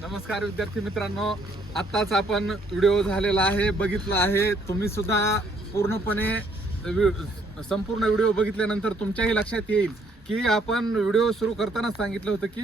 नमस्कार विद्यार्थी मित्रांनो. आत्ताच आपण व्हिडिओ झालेला आहे बघितला आहे. तुम्ही सुद्धा पूर्णपणे संपूर्ण व्हिडिओ बघितल्यानंतर तुमच्याही लक्षात येईल की आपण व्हिडिओ सुरू करताना सांगितलं होतं की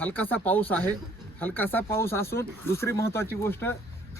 हलकासा पाऊस आहे. हलकासा पाऊस असून दुसरी महत्त्वाची गोष्ट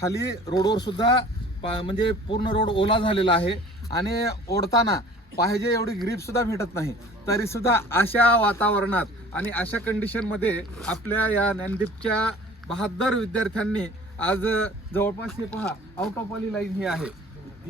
खाली रोडवर सुद्धा पा- म्हणजे पूर्ण रोड ओला झालेला आहे. आणि ओढताना पाहिजे एवढी ग्रीप सुद्धा भेटत नाही. तरी सुद्धा अशा वातावरणात आणि अशा कंडिशनमध्ये आपल्या या ज्ञानदीपच्या बहादर विद्यार्थ्यांनी आज जवळपास हे पहा आउट ऑफ ऑली लाईन ही आहे.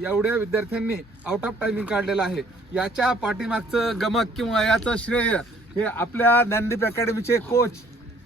एवढ्या विद्यार्थ्यांनी आउट ऑफ टायमिंग काढलेला आहे. याच्या पाठीमागचं गमक किंवा याचं श्रेय हे आपल्या ज्ञानदीप अकॅडमीचे कोच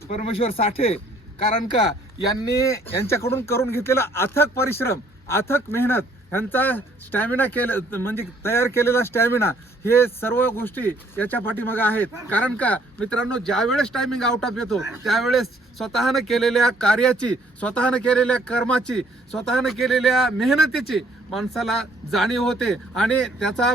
परमेश्वर साठे कारण का यांनी यांच्याकडून करून घेतलेला अथक परिश्रम अथक मेहनत ह्यांचा स्टॅमिना केलं म्हणजे तयार केलेला स्टॅमिना हे सर्व गोष्टी याच्या पाठीमागे आहेत. कारण का? मित्रांनो ज्यावेळेस टायमिंग आउट ऑफ येतो त्यावेळेस स्वतःनं केलेल्या कार्याची स्वतःनं केलेल्या कर्माची स्वतःनं केलेल्या मेहनतीची माणसाला जाणीव होते आणि त्याचा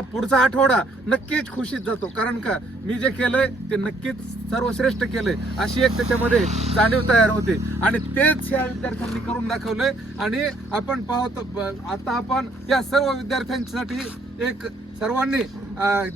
पुढचा आठवडा नक्कीच खुशीत जातो. कारण का? मी जे केलंय ते नक्कीच सर्वश्रेष्ठ केलंय अशी एक त्याच्यामध्ये जाणीव तयार होते. आणि तेच या विद्यार्थ्यांनी करून दाखवलंय. आणि आपण पाहतो ब- आता आपण या सर्व विद्यार्थ्यांसाठी एक सर्वांनी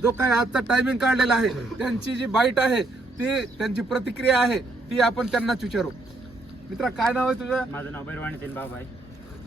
जो काय आजचा टायमिंग काढलेला आहे त्यांची जी बाईट आहे ती त्यांची प्रतिक्रिया आहे. ती आपण त्यांनाच विचारू. मित्रा काय नाव आहे तुझं? माझं नाव बैरवाणी तीन बाबा आहे.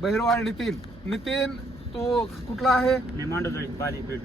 बहिरवाळ नितीन नितीन तू कुठला आहे? मी मांडोजळी पाली बीड.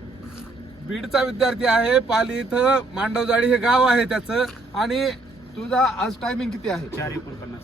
बीडचा विद्यार्थी आहे पाली इथं. मांडवजाळी हे गाव आहे त्याचं. आणि तुझा आज टायमिंग किती आहे? चार एकोणपन्नास.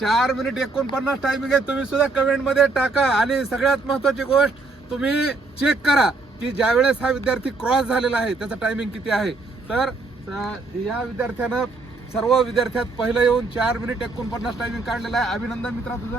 चार मिनिट एकोणपन्नास टायमिंग आहे. तुम्ही सुद्धा कमेंटमध्ये टाका. आणि सगळ्यात महत्वाची गोष्ट तुम्ही चेक करा की ज्या वेळेस हा विद्यार्थी क्रॉस झालेला आहे त्याचा टायमिंग किती आहे. तर अं, या विद्यार्थ्यानं सर्व विद्यार्थ्यात पहिलं येऊन चार मिनिट एकोणपन्नास टायमिंग काढलेला आहे. अभिनंदन मित्रा तुझं.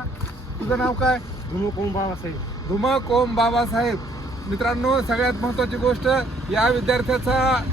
तुझं नाव काय? धुमकोम बाबासाहेब. धुमक ओम बाबासाहेब. मित्रांनो सगळ्यात महत्वाची गोष्ट या विद्यार्थ्याचा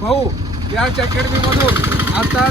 भाऊ याच अकॅडमीमधून आता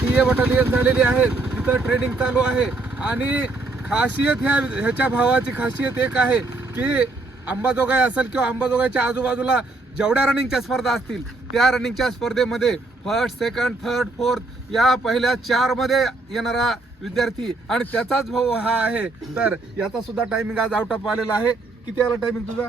टी ए बटालियन झालेली आहे. तिथं ट्रेनिंग चालू आहे. आणि खासियत ह्या ह्याच्या भावाची खासियत एक आहे की अंबाजोगाई असेल किंवा अंबाजोगाईच्या आजूबाजूला जेवढ्या रनिंगच्या स्पर्धा असतील त्या रनिंगच्या स्पर्धेमध्ये फर्स्ट सेकंड थर्ड फोर्थ या पहिल्या चारमध्ये येणारा विद्यार्थी आणि त्याचाच भाऊ हा आहे. तर याचा सुद्धा टायमिंग आज आउट ऑफ आलेला आहे. किती आला टायमिंग तुझा?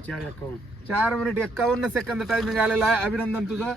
चार मिनिट एक्कावन्न सेकंद टायमिंग आलेला आहे. अभिनंदन तुझं.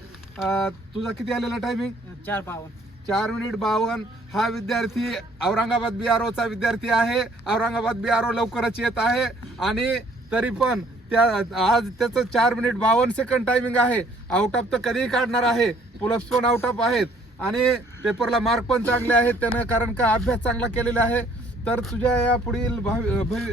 तुझा किती आलेला टायमिंग चार बावन्न चार मिनिट बावन्न हा विद्यार्थी औरंगाबाद बीआरओचा विद्यार्थी आहे. औरंगाबाद बीआरओ लवकरच येत आहे. आणि तरी पण त्या आज त्याचं चार मिनिट बावन्न सेकंड टायमिंग आहे. आउट ऑफ तर कधीही काढणार आहे. पुलअप्स पण आउट ऑफ आहेत. आणि पेपरला मार्क पण चांगले आहेत त्यानं कारण का अभ्यास चांगला केलेला आहे. तर तुझ्या या पुढील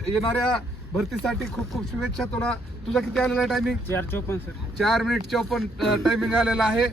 येणाऱ्या भरतीसाठी खूप खूप शुभेच्छा तुला. तुझा किती आलेला आहे टायमिंग चार चौपन्न सर. चार मिनिट चौपन्न टायमिंग आलेला आहे.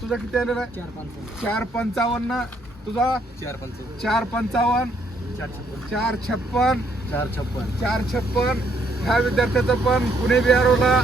तुझा किती आलेला आहे? चार पंचावन्न. चार पंचावन्न तुझा? चार पंचावन्न. चार पंचावन्न. चार छप्पन. चार छप्पन. चार छप्पन. ह्या विद्यार्थ्याचं पण पुणे बिहारोला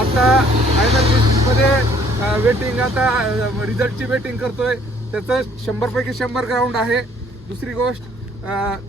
आता फायनल लिस्टमध्ये वेटिंग आता रिझल्टची वेटिंग करतोय. त्याचं शंभर पैकी शंभर ग्राउंड आहे. दुसरी गोष्ट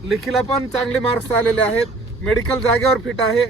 लेखीला पण चांगले मार्क्स आलेले आहेत. मेडिकल जागेवर फिट आहे.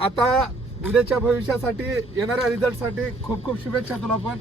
आता उद्याच्या भविष्यासाठी येणाऱ्या रिझल्टसाठी खूप खूप शुभेच्छा तुला पण.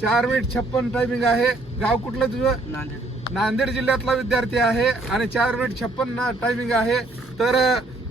चार मिनिट छप्पन टायमिंग आहे. गाव कुठलं तुझं? नांदेड. नांदेड जिल्ह्यातला विद्यार्थी आहे आणि चार मिनिट छप्पन टायमिंग आहे. तर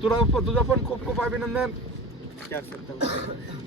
तुला तुझं पण खूप खूप अभिनंदन.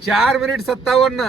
चार मिनिट सत्तावन्न.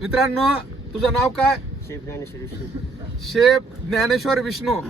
मित्रांनो तुझं नाव काय? शेफ ज्ञानेश्वर विष्णू. शेफ ज्ञानेश्वर विष्णू.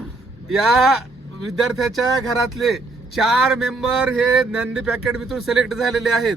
या विद्यार्थ्याच्या घरातले चार मेंबर हे ज्ञानदीप अकॅडमीतून सिलेक्ट झालेले आहेत.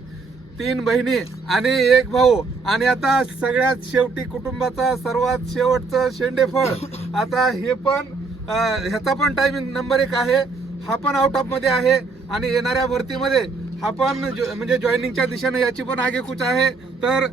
तीन बहिणी आणि एक भाऊ. आणि आता सगळ्यात शेवटी कुटुंबाचा सर्वात शेवटचं शेंडेफळ. आता हे पण ह्याचा पण टायमिंग नंबर एक आहे. हा पण आउट ऑफमध्ये आहे. आणि येणाऱ्या भरतीमध्ये हा पण म्हणजे जॉईनिंगच्या दिशेने याची पण आगेकूच आहे. तर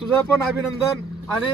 तुझं पण अभिनंदन आणि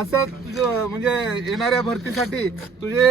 असं तुझं म्हणजे येणाऱ्या भरतीसाठी तुझे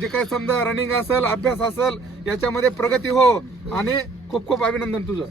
जे काही समजा रनिंग असेल अभ्यास असेल याच्यामध्ये प्रगती हो आणि खूप खूप अभिनंदन तुझं.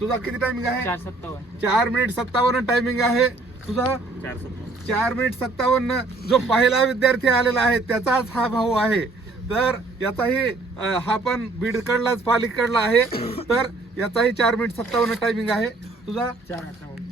तुझा किती टायमिंग आहे? चार सत्तावन्न. चार मिनिट सत्तावन्न टायमिंग आहे. तुझा चार मिनिट सत्तावन्न जो पहिला विद्यार्थी आलेला आहे त्याचाच हा भाऊ आहे. तर याचाही हा पण बीडकडलाच पालिकडला आहे. तर याचाही चार मिनिट सत्तावन्न टायमिंग आहे. तुझा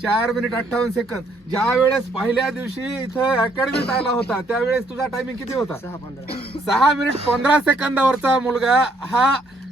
चार मिनिट अठ्ठावन्न सेकंद ज्या वेळेस पहिल्या दिवशी इथं अकॅडमीत आला होता त्यावेळेस तुझा टायमिंग किती होता? सहा पंधरा. सहा मिनिट पंधरा सेकंदावरचा मुलगा हा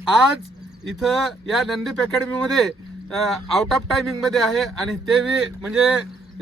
आज इथं या नंदीप अकॅडमी मध्ये आउट ऑफ टायमिंगमध्ये आहे आणि ते बी म्हणजे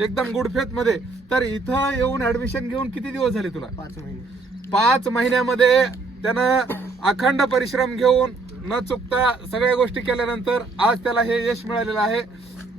एकदम गुड फेथमध्ये. तर इथं येऊन ऍडमिशन घेऊन किती दिवस झाले तुला? पाच महिने. पाच महिन्यामध्ये त्यानं अखंड परिश्रम घेऊन न चुकता सगळ्या गोष्टी केल्यानंतर आज त्याला हे यश मिळालेलं आहे.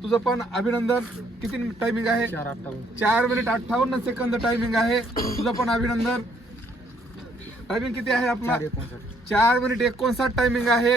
तुझं पण अभिनंदन. किती टायमिंग आहे? चार मिनिट अठ्ठावन्न सेकंद टायमिंग आहे. तुझं पण अभिनंदन. टायमिंग किती आहे आपला? चार मिनिट एकोणसाठ टायमिंग आहे.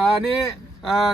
आणि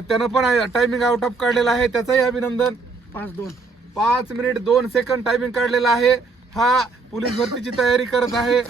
त्यानं पण टायमिंग आउट ऑफ काढलेला आहे. त्याचंही अभिनंदन. पाच दोन. पाच मिनिट दोन सेकंद टायमिंग काढलेला आहे. हा पोलीस भरतीची तयारी करत आहे.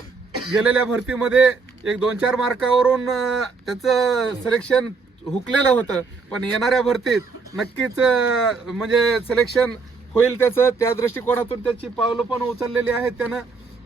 गेलेल्या भरतीमध्ये एक दोन चार मार्कावरून त्याचं सिलेक्शन हुकलेलं होतं. पण येणाऱ्या भरतीत नक्कीच अं, म्हणजे सिलेक्शन होईल त्याचं. त्या दृष्टिकोनातून त्याची पावलं पण उचललेली आहेत त्यानं.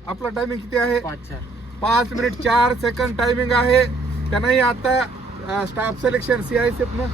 आपला टायमिंग किती आहे? पाच चार. पाच मिनिट चार सेकंद टायमिंग आहे. त्यांनाही आता स्टाफ सिलेक्शन सीआयएसएफ न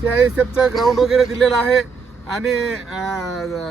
सीआयएसएफचं ग्राउंड वगैरे दिलेलं आहे. आणि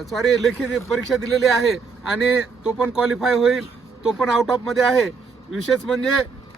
सॉरी लेखी परीक्षा दिलेली आहे. आणि तो पण क्वालिफाय होईल. तो पण आउट ऑफमध्ये आहे. विशेष म्हणजे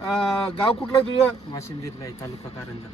अं, गाव कुठलं तुझं? वाशिम जिल्हा आहे तालुका कारंजा.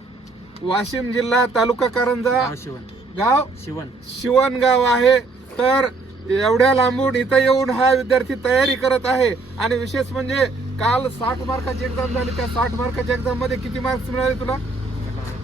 वाशिम जिल्हा तालुका कारंजा गाव शिवण. गाव शिवण. शिवण गाव आहे. तर एवढ्या लांबून इथं येऊन हा विद्यार्थी तयारी करत आहे. आणि विशेष म्हणजे काल साठ मार्काची एक्झाम झाली. त्या साठ मार्काच्या एक्झाममध्ये किती मार्क्स मिळाले तुला?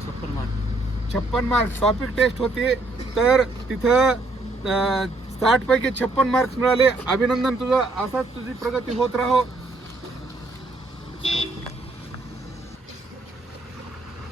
छप्पन मार्क छप्पन मार्क्स टॉपिक टेस्ट होती. तर तिथं साठ पैकी छप्पन मार्क्स मिळाले. अभिनंदन तुझं. असाच तुझी प्रगती होत राहो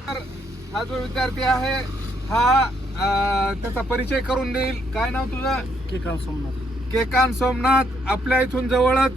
तर हा जो विद्यार्थी आहे हा त्याचा परिचय करून देईल. काय नाव तुझं? केकाव सोमनाथ. केकान सोमनाथ. आपल्या इथून जवळच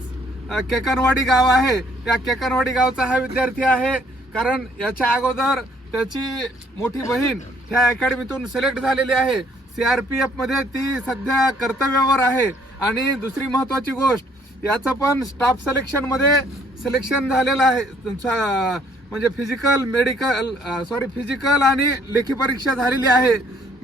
केकानवाडी गाव आहे. त्या केकानवाडी गावचा हा विद्यार्थी आहे. कारण याच्या अगोदर त्याची मोठी बहीण त्या अकॅडमीतून सिलेक्ट झालेली आहे. सीआरपीएफमध्ये ती सध्या कर्तव्यावर आहे. आणि दुसरी महत्वाची गोष्ट याचं पण स्टाफ सिलेक्शनमध्ये सिलेक्शन झालेलं आहे. स- म्हणजे फिजिकल मेडिकल सॉरी फिजिकल आणि लेखी परीक्षा झालेली आहे.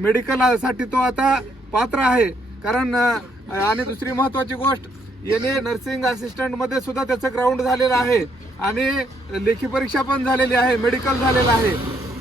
मेडिकलसाठी तो आता पात्र आहे. कारण आणि दुसरी महत्वाची गोष्ट याने नर्सिंग असिस्टंटमध्ये सुद्धा त्याचं ग्राउंड झालेलं आहे. आणि लेखी परीक्षा पण झालेली आहे मेडिकल झालेलं आहे.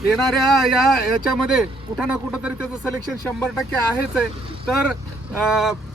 येणाऱ्या या याच्यामध्ये कुठं ना कुठं तरी त्याचं सिलेक्शन शंभर टक्के आहेच आहे. तर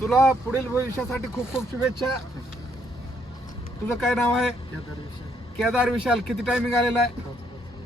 तुला पुढील भविष्यासाठी खूप खूप शुभेच्छा. तुझं काय नाव आहे? केदार विशाल किती टायमिंग आलेला आहे?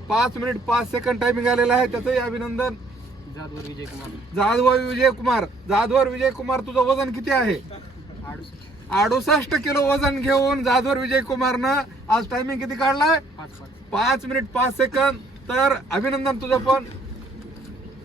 पाच मिनिट पाच सेकंड टायमिंग आलेला आहे. त्याचंही अभिनंदन. जाधवर विजय कुमार जाधवर विजय कुमार जाधवर विजय कुमार तुझं वजन किती आहे? अडुसष्ट किलो वजन घेऊन जाधवर विजय कुमारनं आज टायमिंग किती काढलाय? पाच मिनिट पाच सेकंद तर अभिनंदन तुझं पण.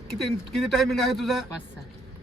किती किती टायमिंग आहे तुझं?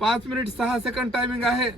पाच मिनिट सहा सेकंड टायमिंग आहे.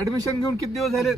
ऍडमिशन घेऊन किती दिवस झाले?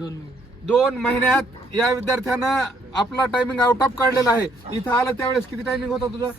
दोन महिने दोन महिन्यात या विद्यार्थ्यानं आपला टायमिंग आउट ऑफ काढलेला आहे. इथं आला त्यावेळेस किती टायमिंग होता तुझा?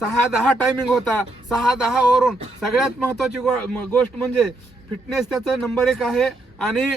सहा दहा. टायमिंग होता. सहा दहा वरून. सगळ्यात महत्वाची गोष्ट म्हणजे फिटनेस त्याचं नंबर एक आहे आणि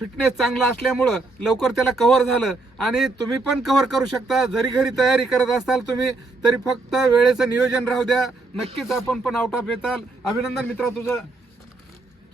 फिटनेस चांगला असल्यामुळं लवकर त्याला कव्हर झालं. आणि तुम्ही पण कव्हर करू शकता. जरी घरी तयारी करत असाल तुम्ही तरी फक्त वेळेचं नियोजन राहू द्या. नक्कीच आपण पण आउट ऑफ येताल. अभिनंदन मित्रा तुझं.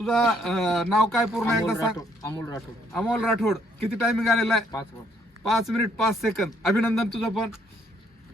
तुझा अं, नाव काय पूर्ण एकदा सांग. अमोल राठोड. अमोल राठोड. किती टायमिंग आलेला आहे? पाच पाच पाच मिनिट पाच सेकंद अभिनंदन तुझं पण.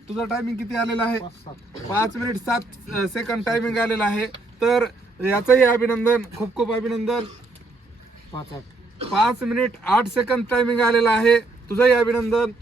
तुझं टायमिंग किती आलेलं आहे? पाच मिनिट सात सेकंद टायमिंग आलेलं आहे. तर याचंही अभिनंदन खूप खूप अभिनंदन. पाच आठ. पाच मिनिट आठ सेकंद टायमिंग आलेलं आहे. तुझंही अभिनंदन.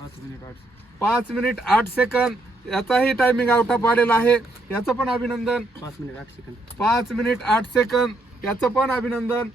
पाच मिनिट आठ पाच मिनिट आठ सेकंद याचाही टायमिंग आउट ऑफ आलेला आहे. याचं पण अभिनंदन. पाच मिनिट आठ सेकंद पाच मिनिट आठ सेकंद याचं पण अभिनंदन.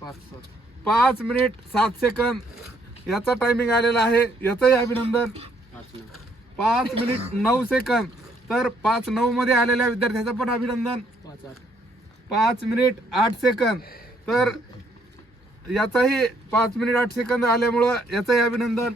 पाच मिनिट सात सेकंद. याचा टायमिंग आलेला आहे. याचंही अभिनंदन. पाच मिनिट. नऊ सेकंद. तर पाच नऊ मध्ये आलेल्या विद्यार्थ्याचं पण अभिनंदन. पाच मिनिट आठ सेकंद. तर याचाही पाच मिनिट आठ सेकंद आल्यामुळं याचंही अभिनंदन.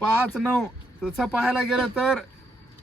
पाच नऊ. तसं पाहायला गेलं तर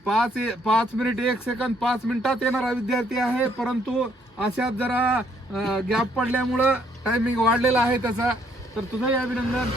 पाच पाच मिनिट एक सेकंद पाच मिनिटात येणारा विद्यार्थी आहे. परंतु अशात जरा गॅप पडल्यामुळं टायमिंग वाढलेला आहे त्याचा. तर तुझंही अभिनंदन.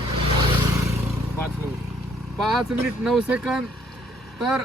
पाच पाच मिनिट नऊ सेकंद तर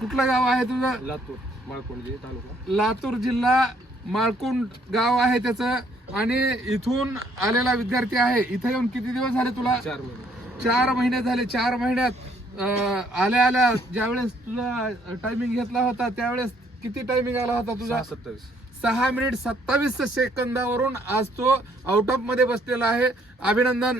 कुठलं गाव आहे तुझं? लातूर माळकोंडजी तालुका. लातूर जिल्हा माळकुंड गाव आहे त्याचं. आणि इथून आलेला विद्यार्थी आहे. इथे येऊन किती दिवस झाले तुला? चार महिने. चार महिने झाले. चार महिन्यात आल्या आल्या ज्यावेळेस तुझा टायमिंग घेतला होता त्यावेळेस किती टायमिंग आला होता तुझा? सत्तावीस. सहा मिनिट सत्तावीस सेकंदावरून आज तो आउट ऑफमध्ये बसलेला आहे. अभिनंदन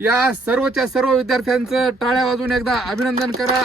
या सर्वच्या सर्व विद्यार्थ्यांचं टाळ्या वाजून एकदा अभिनंदन करा.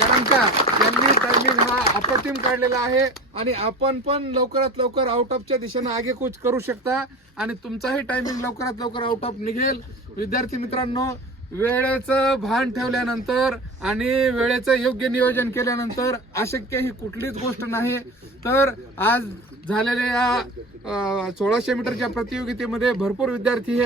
कारण का यांनी टायमिंग हा अप्रतिम काढलेला आहे आणि आपण पण लवकरात लवकर आउट ऑफच्या दिशेनं आगेकूच करू शकता. आणि तुमचाही टायमिंग लवकरात लवकर आउट ऑफ निघेल. विद्यार्थी मित्रांनो वेळेचं भान ठेवल्यानंतर आणि वेळेचं योग्य नियोजन केल्यानंतर अशक्य ही कुठलीच गोष्ट नाही. तर आज झालेल्या या सोळाशे मीटरच्या प्रतियोगितेमध्ये भरपूर विद्यार्थी हे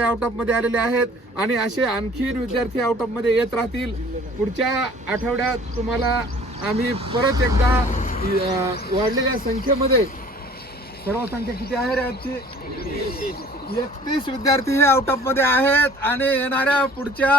आउट ऑफमध्ये आलेले आहेत आणि असे आणखी विद्यार्थी आउट ऑफमध्ये येत राहतील. पुढच्या आठवड्यात तुम्हाला आम्ही परत एकदा वाढलेल्या संख्येमध्ये सर्व संख्या किती आहे रे आजची? एकतीस विद्यार्थी हे आउट ऑफमध्ये आहेत आणि येणाऱ्या पुढच्या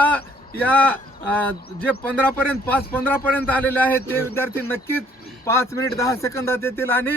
या जे पंधरा पर्यंत पाच पंधरा पर्यंत आलेले आहेत ते विद्यार्थी नक्कीच पाच मिनिट दहा सेकंदात येतील आणि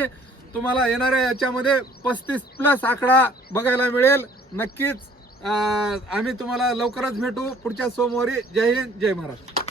तुम्हाला येणाऱ्या याच्यामध्ये पस्तीस प्लस आकडा बघायला मिळेल. नक्कीच आम्ही तुम्हाला लवकरच भेटू पुढच्या सोमवारी. जय हिंद जय महाराष्ट्र.